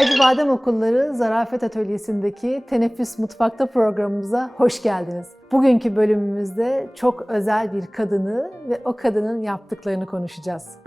Acı Badem Okulları Zarafet Atölyesi'ndeki Teneffüs Mutfakta programımıza hoş geldiniz. Bugünkü bölümümüzde çok özel bir kadını ve o kadının yaptıklarını konuşacağız.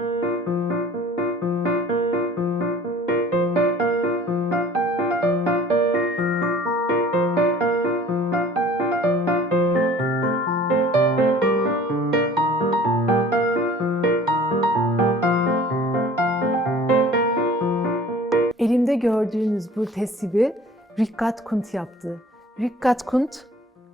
Gördüğünüz bu tesibi Rikkat Kunt yaptı. Rikkat Kunt,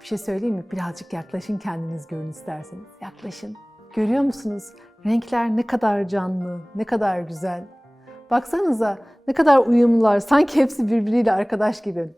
bir şey söyleyeyim mi? Birazcık yaklaşın kendiniz görün isterseniz. Yaklaşın. Görüyor musunuz? Renkler ne kadar canlı, ne kadar güzel. Baksanıza ne kadar uyumlular. Sanki hepsi birbiriyle arkadaş gibi.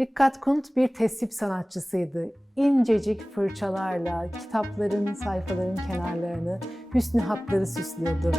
Rikkat Kunt bir tesip sanatçısıydı. İncecik fırçalarla kitapların, sayfaların kenarlarını, hüsnü hatları süslüyordu.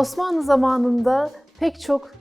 Osmanlı zamanında pek çok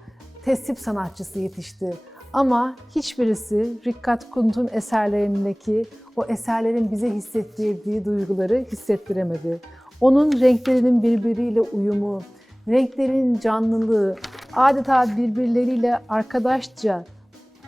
tesip sanatçısı yetişti. Ama hiçbirisi Rikkat Kunt'un eserlerindeki o eserlerin bize hissettirdiği duyguları hissettiremedi. Onun renklerinin birbiriyle uyumu, renklerin canlılığı, adeta birbirleriyle arkadaşça,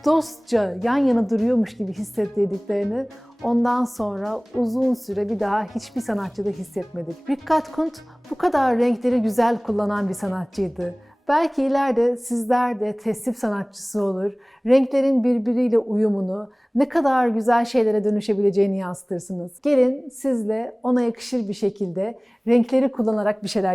dostça yan yana duruyormuş gibi hissettirdiklerini ondan sonra uzun süre bir daha hiçbir sanatçıda hissetmedik. Rikkat Kunt bu kadar renkleri güzel kullanan bir sanatçıydı. Belki ileride sizler de tesip sanatçısı olur, renklerin birbiriyle uyumunu, ne kadar güzel şeylere dönüşebileceğini yansıtırsınız. Gelin sizle ona yakışır bir şekilde renkleri kullanarak bir şeyler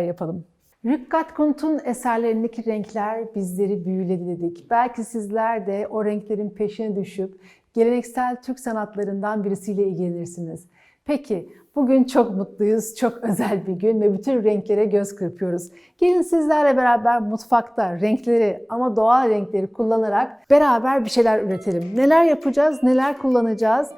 yapalım. Rükkat Kunt'un eserlerindeki renkler bizleri büyüledi dedik. Belki sizler de o renklerin peşine düşüp geleneksel Türk sanatlarından birisiyle ilgilenirsiniz. Peki bugün çok mutluyuz, çok özel bir gün ve bütün renklere göz kırpıyoruz. Gelin sizlerle beraber mutfakta renkleri ama doğal renkleri kullanarak beraber bir şeyler üretelim. Neler yapacağız, neler kullanacağız?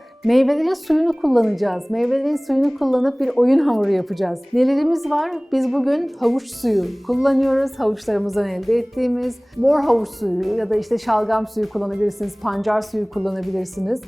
Meyvelerin suyunu kullanacağız. Meyvelerin suyunu kullanıp bir oyun hamuru yapacağız. Nelerimiz var? Biz bugün havuç suyu kullanıyoruz. Havuçlarımızdan elde ettiğimiz mor havuç suyu ya da işte şalgam suyu kullanabilirsiniz, pancar suyu kullanabilirsiniz.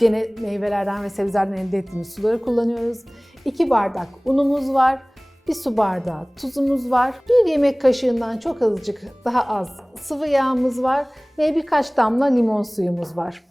Gene meyvelerden ve sebzelerden elde ettiğimiz suları kullanıyoruz. 2 bardak unumuz var. Bir su bardağı tuzumuz var. Bir yemek kaşığından çok azıcık daha az sıvı yağımız var. Ve birkaç damla limon suyumuz var.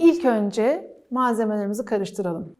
İlk önce malzemelerimizi karıştıralım.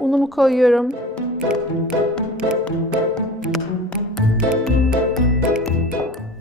Unumu koyuyorum.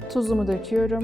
Tuzumu döküyorum.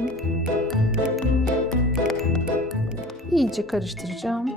İyice karıştıracağım.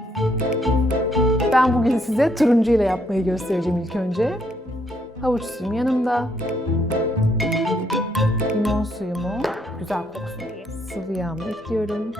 Ben bugün size turuncu ile yapmayı göstereceğim ilk önce. Havuç suyum yanımda. Limon suyumu güzel koksun diye sıvı yağımı ekliyorum.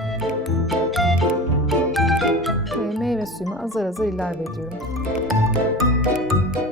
Suyumu azar azar ilave ediyorum.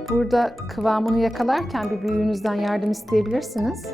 Burada kıvamını yakalarken bir büyüğünüzden yardım isteyebilirsiniz.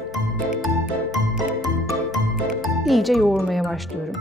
İyice yoğurmaya başlıyorum.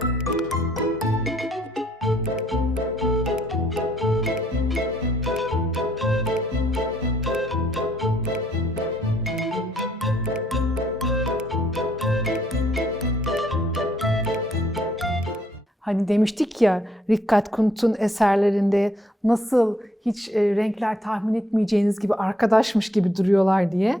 Hani demiştik ya Rikkat Kunt'un eserlerinde nasıl hiç e, renkler tahmin etmeyeceğiniz gibi arkadaşmış gibi duruyorlar diye.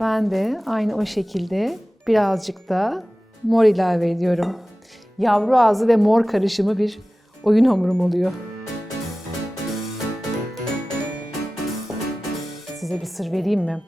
Ben de aynı o şekilde birazcık da mor ilave ediyorum. Yavru ağzı ve mor karışımı bir oyun hamurum oluyor. Size bir sır vereyim mi?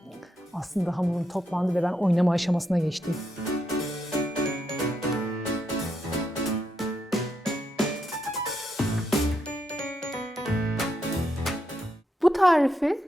Aslında hamurum toplandı ve ben oynama aşamasına geçtim. Tarifi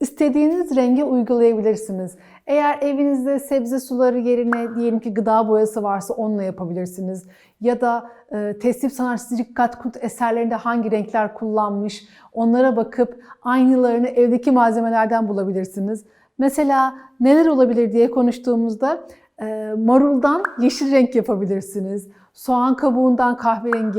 istediğiniz renge uygulayabilirsiniz. Eğer evinizde sebze suları yerine diyelim ki gıda boyası varsa onunla yapabilirsiniz. Ya da e, tesip sanatçısı Rikkat Kunt eserlerinde hangi renkler kullanmış onlara bakıp aynılarını evdeki malzemelerden bulabilirsiniz. Mesela neler olabilir diye konuştuğumuzda e, maruldan yeşil renk yapabilirsiniz. Soğan kabuğundan kahverengi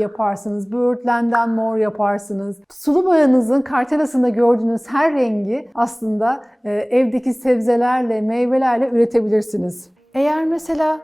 yaparsınız, böğürtlenden mor yaparsınız. Sulu boyanızın kartelasında gördüğünüz her rengi aslında e, evdeki sebzelerle, meyvelerle üretebilirsiniz. Eğer mesela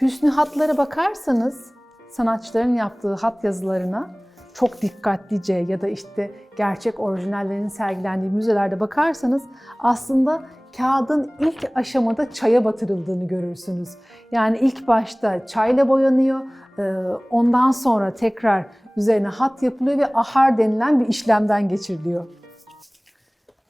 hüsnü hatlara bakarsanız, sanatçıların yaptığı hat yazılarına çok dikkatlice ya da işte gerçek orijinallerin sergilendiği müzelerde bakarsanız aslında kağıdın ilk aşamada çaya batırıldığını görürsünüz. Yani ilk başta çayla boyanıyor, e, ondan sonra tekrar üzerine hat yapılıyor ve ahar denilen bir işlemden geçiriliyor.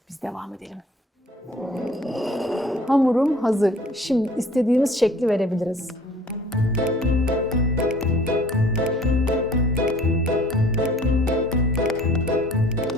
Biz devam edelim. Hamurum hazır. Şimdi istediğimiz şekli verebiliriz.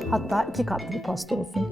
Hatta iki katlı bir pasta olsun.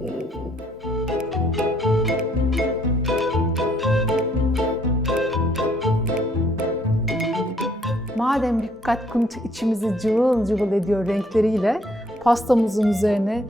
Madem dikkat kunt içimizi cıvıl cıvıl ediyor renkleriyle, pastamızın üzerine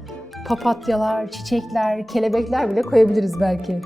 papatyalar, çiçekler, kelebekler bile koyabiliriz belki.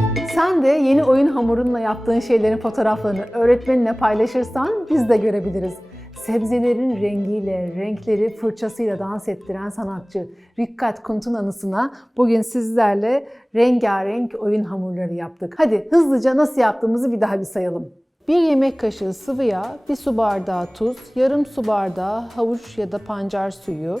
Sen de yeni oyun hamurunla yaptığın şeylerin fotoğraflarını öğretmeninle paylaşırsan biz de görebiliriz. Sebzelerin rengiyle, renkleri fırçasıyla dans ettiren sanatçı Rikkat Kunt'un anısına bugün sizlerle rengarenk oyun hamurları yaptık. Hadi hızlıca nasıl yaptığımızı bir daha bir sayalım. 1 yemek kaşığı sıvı yağ, 1 su bardağı tuz, yarım su bardağı havuç ya da pancar suyu,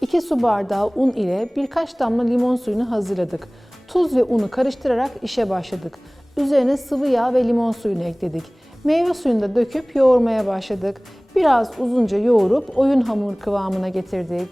2 su bardağı un ile birkaç damla limon suyunu hazırladık. Tuz ve unu karıştırarak işe başladık. Üzerine sıvı yağ ve limon suyunu ekledik. Meyve suyunu da döküp yoğurmaya başladık. Biraz uzunca yoğurup oyun hamur kıvamına getirdik.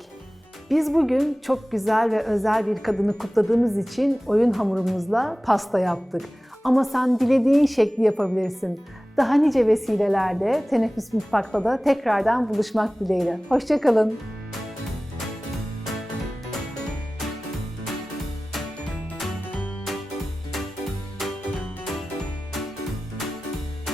Biz bugün çok güzel ve özel bir kadını kutladığımız için oyun hamurumuzla pasta yaptık. Ama sen dilediğin şekli yapabilirsin. Daha nice vesilelerde Teneffüs Mutfak'ta da tekrardan buluşmak dileğiyle. Hoşçakalın.